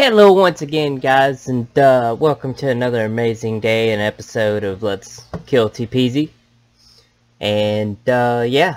Hello once again guys and uh, welcome to another amazing day and episode of Let's Kill TPZ. And uh, yeah,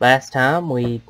last time we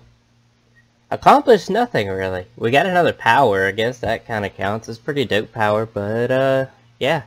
accomplished nothing really. We got another power, I guess that kind of counts. It's pretty dope power, but uh, yeah,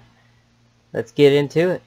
let's get into it.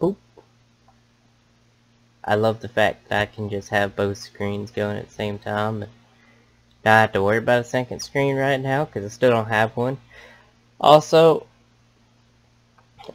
Boop. I love the fact that I can just have both screens going at the same time. I have to worry about a second screen right now because I still don't have one. Also,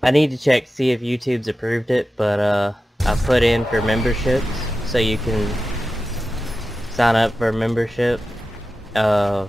I need to check to see if YouTube's approved it, but uh, I put in for memberships so you can sign up for a membership. Uh,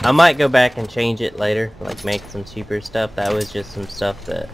I might go back and change it later, like make some cheaper stuff. That was just some stuff that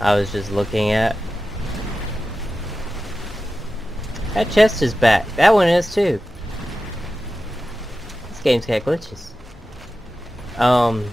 I was just looking at. That chest is back. That one is too. Game's got glitches. Um,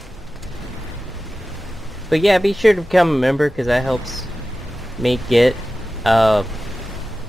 but yeah, be sure to become a member because that helps me get uh,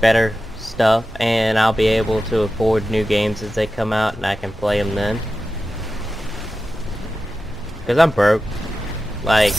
better stuff and I'll be able to afford new games as they come out and I can play them then. Because I'm broke. Like,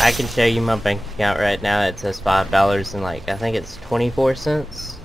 I can show you my bank account right now. It says $5 and like, I think it's 24 cents.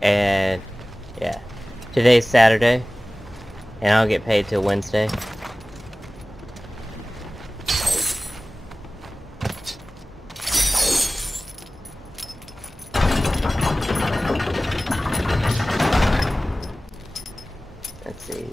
And, yeah. Today's Saturday. And I'll get paid till Wednesday. Let's see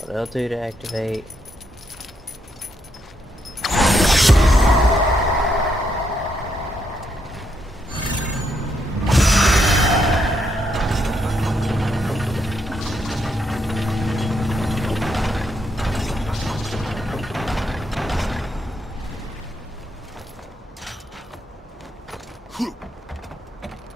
what I'll do to activate.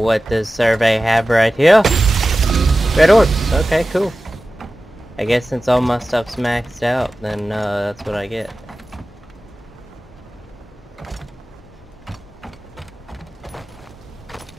What does survey have right here? Red orbs. Okay, cool. I guess since all my stuff's maxed out, then uh, that's what I get.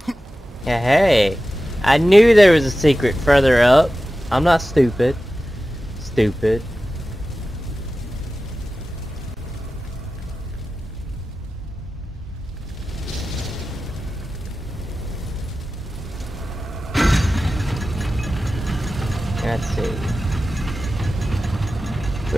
Yeah, hey, I knew there was a secret further up. I'm not stupid. Stupid.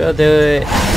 We'll do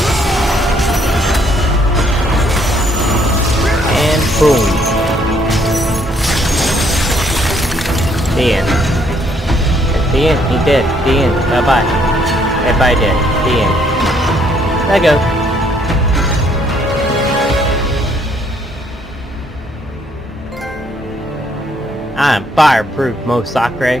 fireproof, Mosakre.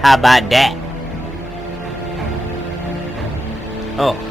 How about that? Oh.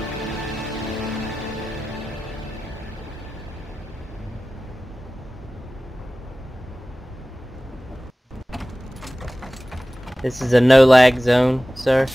This is a no lag zone, sir.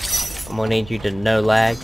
I'm gonna need you to no lag.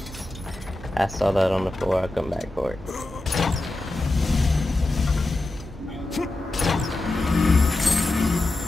I saw that on the floor, I'll come back for it.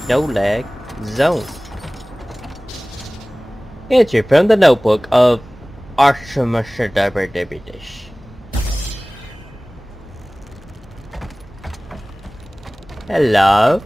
no lag zone. Entry from the notebook of Archimashadabradabidish. Hello.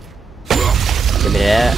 Give me that.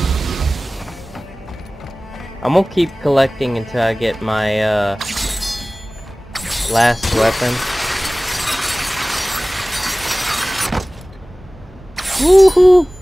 I'm gonna keep collecting until I get my uh, last weapon. Woohoo!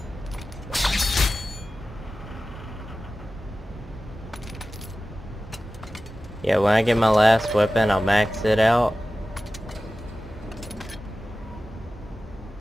Yeah, when I get my last weapon, I'll max it out.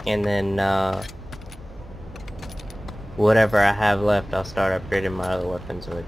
And then, uh, whatever I have left, I'll start upgrading my other weapons with.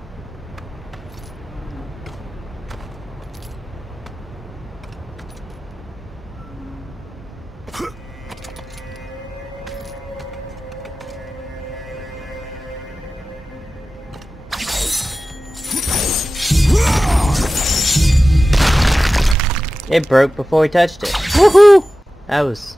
It broke before we touched it. Woohoo! That was...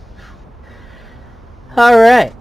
Alright.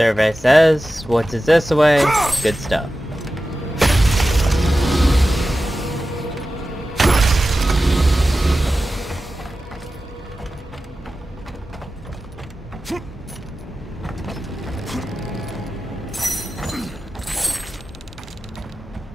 Survey says, what is this way? Good stuff.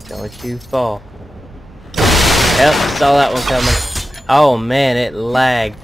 Don't you fall. Yep, saw that one coming. Oh man, it lagged.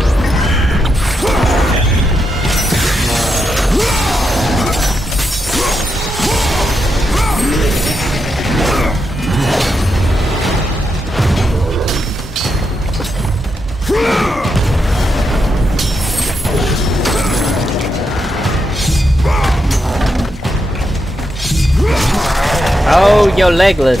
Legless.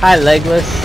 Hi, Legless.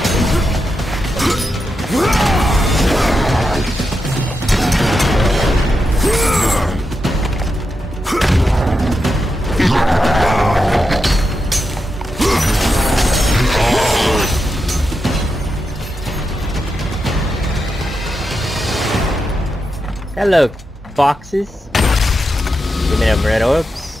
Hello, foxes. Give me them red orbs.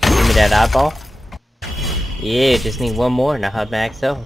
Give me that eyeball. Yeah, just need one more and I'll have max health.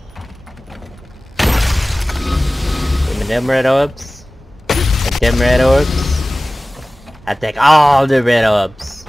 Give me them red orbs. And them red orbs. I take all the red orbs.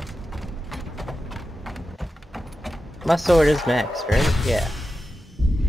My sword is maxed, right? Yeah.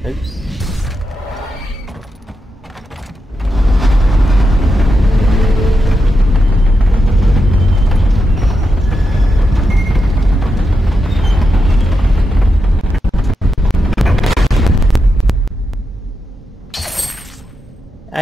Oops.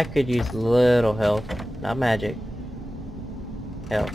I could use a little health, not magic. Health.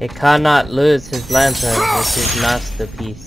He cannot lose his lantern with his masterpiece.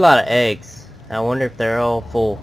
A lot of eggs. I wonder if they're all full.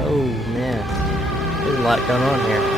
Oh man, there's a lot going on here.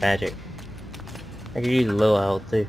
Magic. I could use a little health too.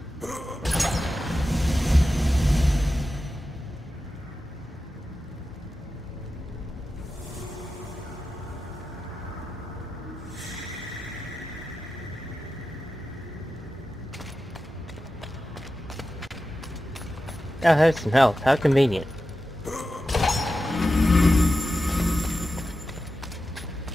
I have some health. How convenient.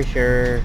Pretty sure.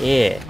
Yeah.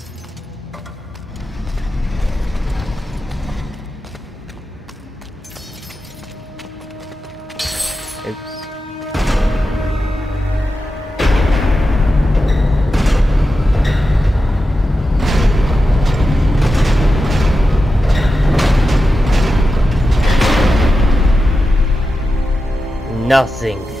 nothing.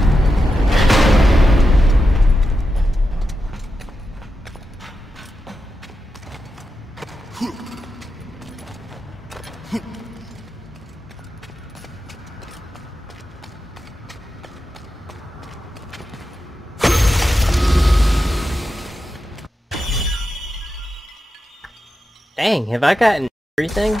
Have I gotten everything?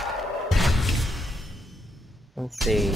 Let's see.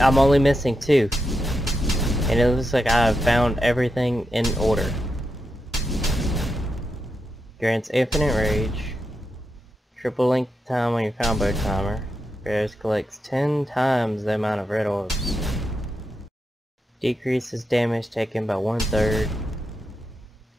I'm only missing two. And it looks like I have found everything in order. Grants infinite rage. Triple length time on your combo timer. Bears collects 10 times the amount of red orbs. Decreases damage taken by one third.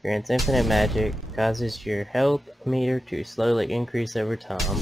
Grants infinite magic. Causes your health meter to slowly increase over time.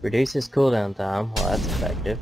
Reduces cooldown time. Well, that's effective.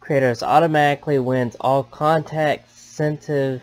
Kratos automatically wins all contact sensitive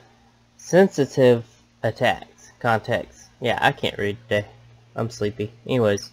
sensitive attacks. Contacts. Yeah, I can't read today. I'm sleepy. Anyways.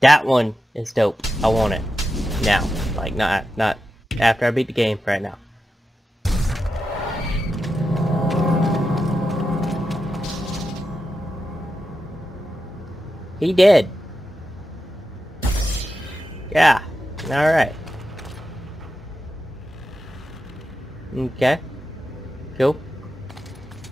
That one is dope. I want it. Now. Like not not after I beat the game right now. He did. Yeah. Alright. Okay. Cool.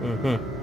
Mm-hmm.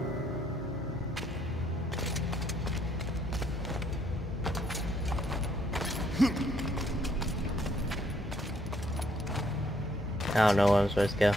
I don't know where I'm supposed to go.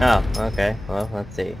Oh, okay. Well, let's see.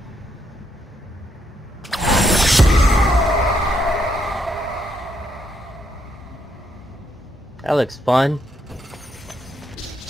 That looks fun.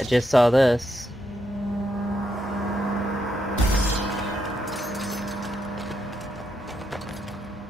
I just saw this.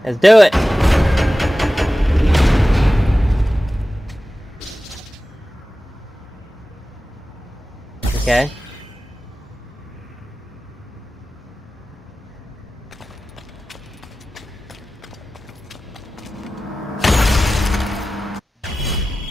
Let's do it! Okay.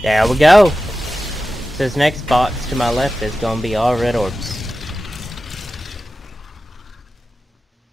There we go. So this next box to my left is gonna be all red orbs.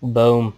Boom.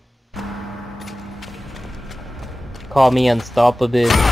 Call me unstoppable.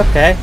Okay.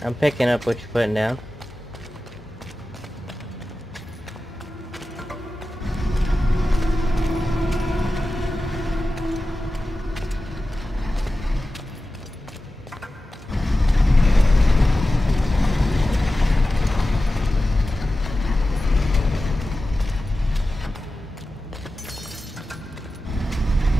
I'm picking up what you're putting down.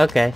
Okay.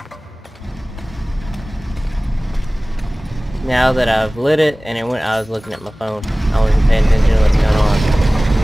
Now that I've lit it and it went, I was looking at my phone. I wasn't paying attention to what's going on.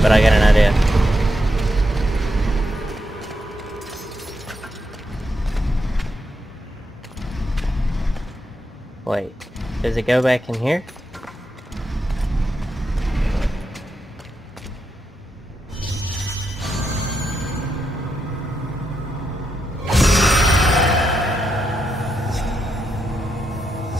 But I got an idea. Wait, does it go back in here?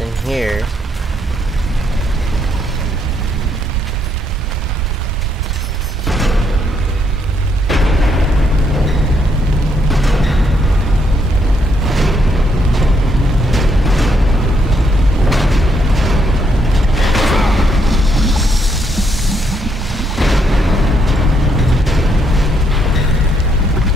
In here.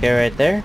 Go right there?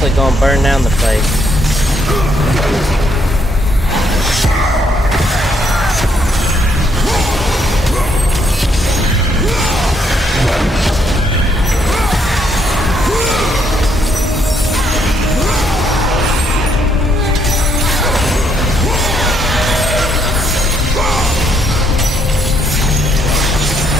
Successfully gonna burn down the place.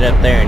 Get up there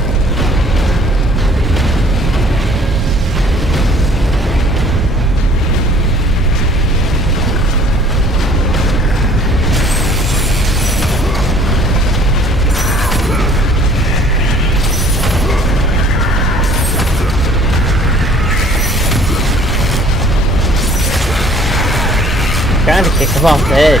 Him off the edge.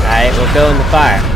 Alright, we'll go in the fire.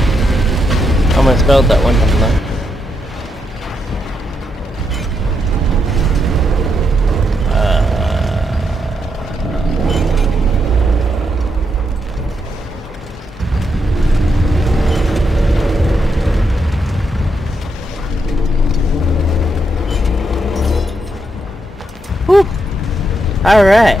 Alright.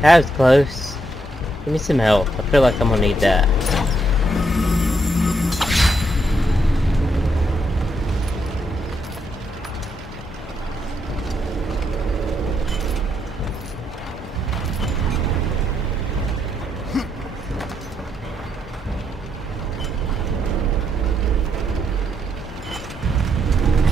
That was close. Give me some help. I feel like I'm gonna need that.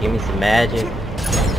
Give me some magic.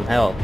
some help.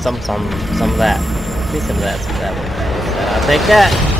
Some, some, some of that. Give me some of that, some of that. I'll take that!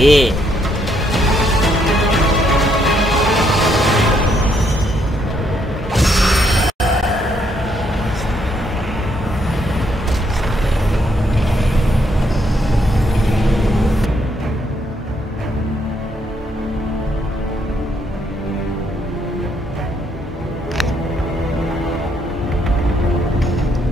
Yeah.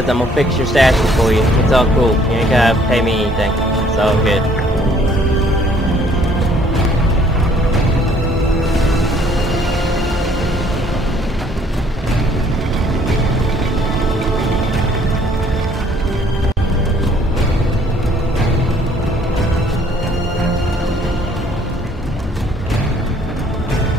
Guys, I'm gonna fix your statue for you. It's all cool. You ain't gotta pay me anything. It's all good.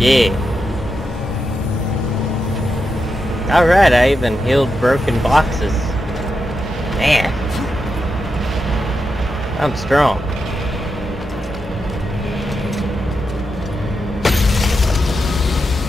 Yeah. Alright, I even healed broken boxes. Man. I'm strong.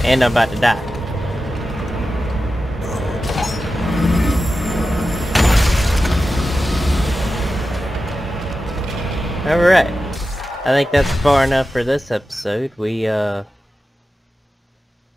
And I'm about to die. Alright. I think that's far enough for this episode. We, uh...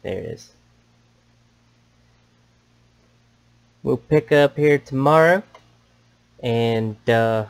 There it is. We'll pick up here tomorrow. And uh,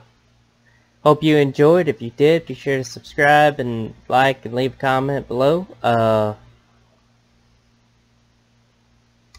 hope you enjoyed. If you did, be sure to subscribe and like and leave a comment below. Uh,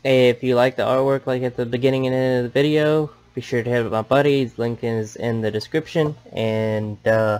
if you like the artwork like at the beginning and end of the video, be sure to hit up my buddies. Link is in the description. And uh,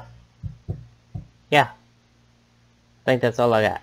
yeah. I think that's all I got.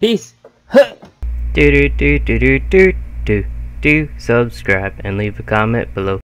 Peace. Do Do do do do do do do subscribe and leave a comment below.